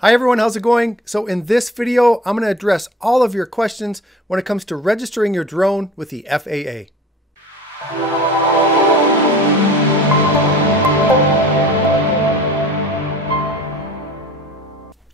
Hi everyone, how's it going? So in this video, I'm going to address all of your questions when it comes to registering your drone with the FAA.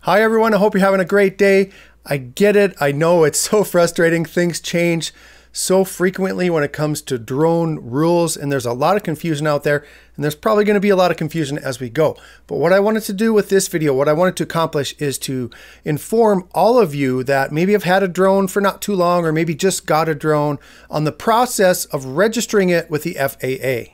Hi everyone, I hope you're having a great day. I get it, I know it's so frustrating, things change so frequently when it comes to drone rules, and there's a lot of confusion out there, and there's probably going to be a lot of confusion as we go. But what I wanted to do with this video, what I wanted to accomplish is to inform all of you that maybe have had a drone for not too long, or maybe just got a drone on the process of registering it with the FAA.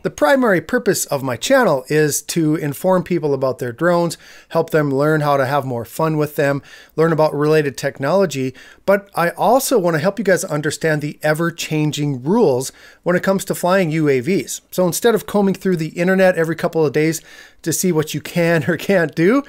The primary purpose of my channel is to inform people about their drones, help them learn how to have more fun with them, learn about related technology, but I also want to help you guys understand the ever changing rules when it comes to flying UAVs. So instead of combing through the internet every couple of days to see what you can or can't do,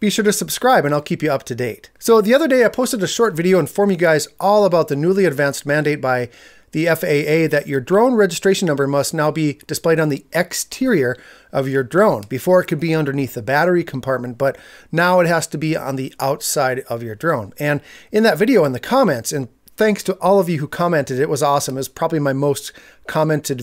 be sure to subscribe and I'll keep you up to date. So the other day I posted a short video informing you guys all about the newly advanced mandate by the FAA that your drone registration number must now be displayed on the exterior of your drone. Before it could be underneath the battery compartment, but now it has to be on the outside of your drone. And in that video in the comments, and thanks to all of you who commented. It was awesome. It was probably my most commented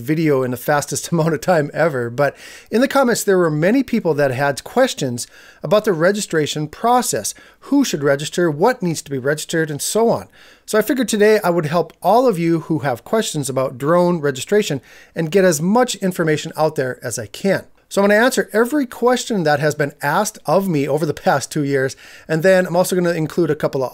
video in the fastest amount of time ever. But in the comments, there were many people that had questions about the registration process. Who should register? What needs to be registered? And so on. So I figured today I would help all of you who have questions about drone registration and get as much information out there as I can. So I'm going to answer every question that has been asked of me over the past two years. And then I'm also going to include a couple of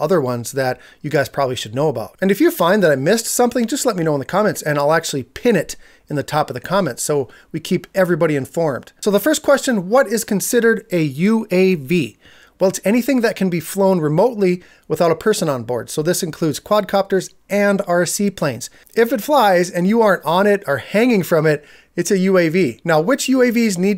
other ones that you guys probably should know about. And if you find that I missed something, just let me know in the comments and I'll actually pin it in the top of the comments so we keep everybody informed. So the first question, what is considered a UAV? Well, it's anything that can be flown remotely without a person on board. So this includes quadcopters and RC planes. If it flies and you aren't on it or hanging from it, it's a UAV. Now, which UAVs need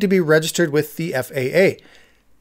to be registered with the FAA?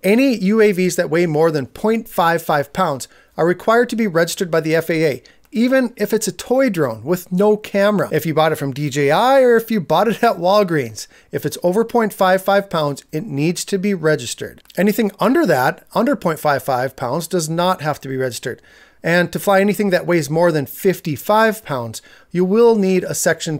Any UAVs that weigh more than 0.55 pounds are required to be registered by the FAA, even if it's a toy drone with no camera. If you bought it from DJI or if you bought it at Walgreens, if it's over 0.55 pounds, it needs to be registered. Anything under that, under 0.55 pounds, does not have to be registered. And to fly anything that weighs more than 55 pounds, you will need a Section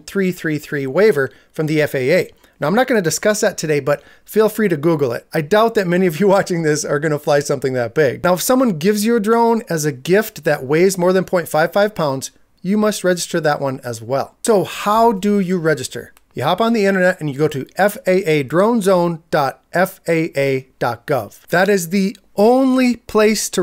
333 waiver from the FAA. Now, I'm not going to discuss that today, but feel free to Google it. I doubt that many of you watching this are going to fly something that big. Now, if someone gives you a drone as a gift that weighs more than 0.55 pounds, you must register that one as well. So how do you register? You hop on the internet and you go to faadronezone.faa.gov. That is the only place to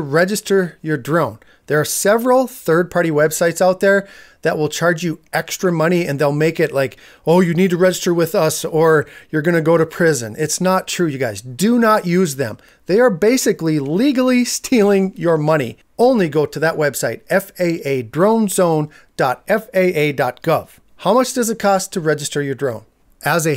register your drone. There are several third party websites out there that will charge you extra money and they'll make it like, oh, you need to register with us or you're going to go to prison. It's not true, you guys. Do not use them. They are basically legally stealing your money. Only go to that website, faadronezone.faa.gov. How much does it cost to register your drone? As a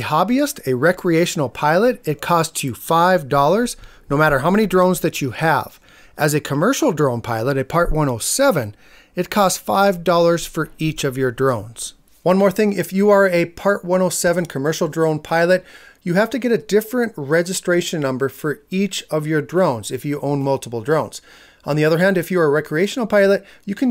hobbyist, a recreational pilot, it costs you $5 no matter how many drones that you have. As a commercial drone pilot, a Part 107, it costs $5 for each of your drones. One more thing, if you are a Part 107 commercial drone pilot, you have to get a different registration number for each of your drones if you own multiple drones. On the other hand, if you're a recreational pilot, you can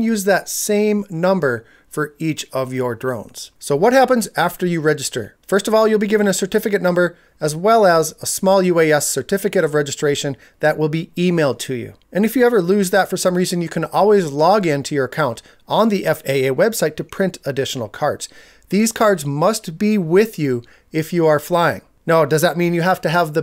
use that same number for each of your drones. So what happens after you register? First of all, you'll be given a certificate number as well as a small UAS certificate of registration that will be emailed to you. And if you ever lose that for some reason, you can always log into your account on the FAA website to print additional cards. These cards must be with you if you are flying. No, does that mean you have to have the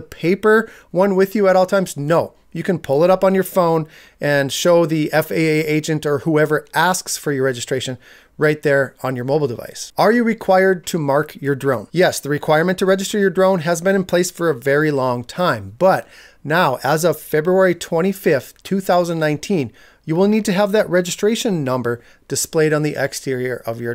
paper one with you at all times? No. You can pull it up on your phone and show the FAA agent or whoever asks for your registration right there on your mobile device. Are you required to mark your drone? Yes, the requirement to register your drone has been in place for a very long time, but now as of February 25th, 2019, you will need to have that registration number displayed on the exterior of your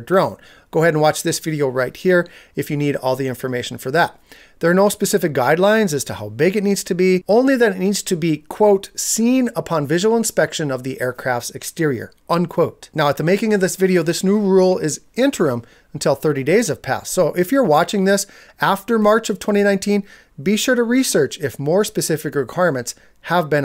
drone. Go ahead and watch this video right here if you need all the information for that. There are no specific guidelines as to how big it needs to be, only that it needs to be, quote, seen upon visual inspection of the aircraft's exterior, unquote. Now, at the making of this video, this new rule is interim until 30 days have passed. So if you're watching this after March of 2019, be sure to research if more specific requirements have been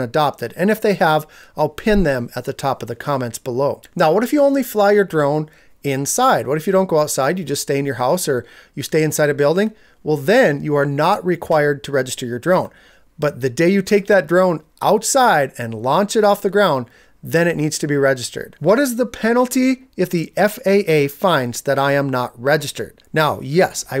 adopted. And if they have, I'll pin them at the top of the comments below. Now, what if you only fly your drone inside? What if you don't go outside? You just stay in your house or you stay inside a building? Well, then you are not required to register your drone. But the day you take that drone outside and launch it off the ground, then it needs to be registered. What is the penalty if the FAA finds that I am not registered? Now, yes, I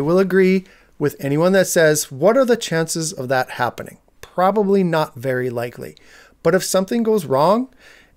will agree with anyone that says, what are the chances of that happening? Probably not very likely. But if something goes wrong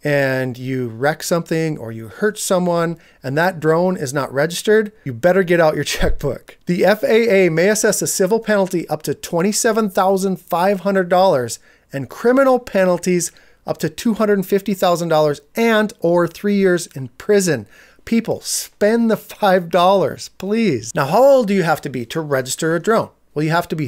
and you wreck something or you hurt someone and that drone is not registered, you better get out your checkbook. The FAA may assess a civil penalty up to $27,500 and criminal penalties up to $250,000 and or 3 years in prison. People, spend the $5, please. Now, how old do you have to be to register a drone? Well, you have to be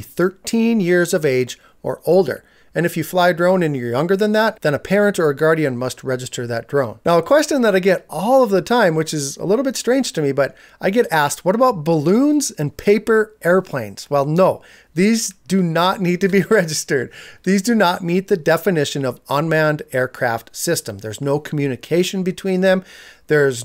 13 years of age or older. And if you fly a drone and you're younger than that, then a parent or a guardian must register that drone. Now, a question that I get all of the time, which is a little bit strange to me, but I get asked, what about balloons and paper airplanes? Well, no, these do not need to be registered. These do not meet the definition of unmanned aircraft system. There's no communication between them. There's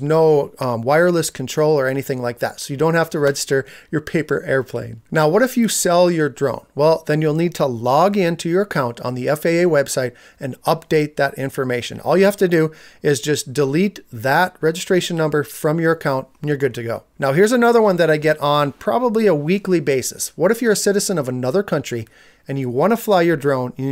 no um, wireless control or anything like that. So you don't have to register your paper airplane. Now, what if you sell your drone? Well, then you'll need to log into your account on the FAA website and update that information. All you have to do is just delete that registration number from your account and you're good to go. Now, here's another one that I get on probably a weekly basis. What if you're a citizen of another country and you want to fly your drone in the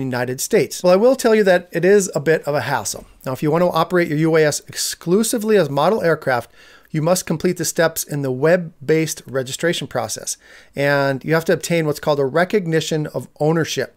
United States? Well, I will tell you that it is a bit of a hassle. Now, if you want to operate your UAS exclusively as model aircraft, you must complete the steps in the web-based registration process. And you have to obtain what's called a recognition of ownership.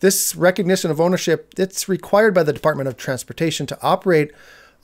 This recognition of ownership, it's required by the Department of Transportation to operate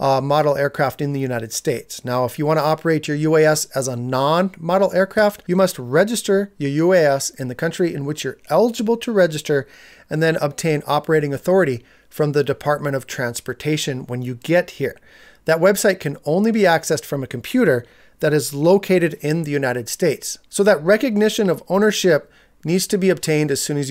uh, model aircraft in the United States. Now, if you want to operate your UAS as a non-model aircraft, you must register your UAS in the country in which you're eligible to register and then obtain operating authority from the Department of Transportation when you get here. That website can only be accessed from a computer that is located in the United States. So that recognition of ownership needs to be obtained as soon as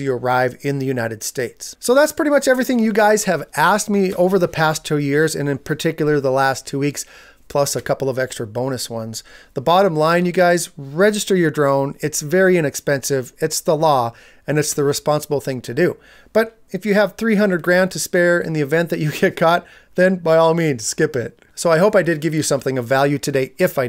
you arrive in the United States. So that's pretty much everything you guys have asked me over the past two years, and in particular the last two weeks, plus a couple of extra bonus ones. The bottom line, you guys, register your drone. It's very inexpensive. It's the law, and it's the responsible thing to do. But if you have 300 grand to spare in the event that you get caught, then by all means, skip it. So I hope I did give you something of value today. If I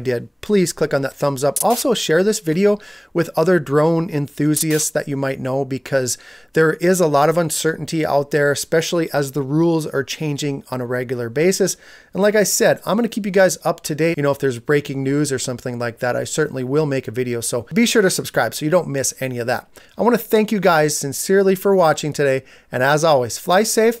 did, please click on that thumbs up. Also share this video with other drone enthusiasts that you might know because there is a lot of uncertainty out there, especially as the rules are changing on a regular basis. And like I said, I'm going to keep you guys up to date. You know, if there's breaking news or something like that, I certainly will make a video. So be sure to subscribe so you don't miss any of that. I want to thank you guys sincerely for watching today. And as always, fly safe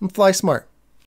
and fly smart.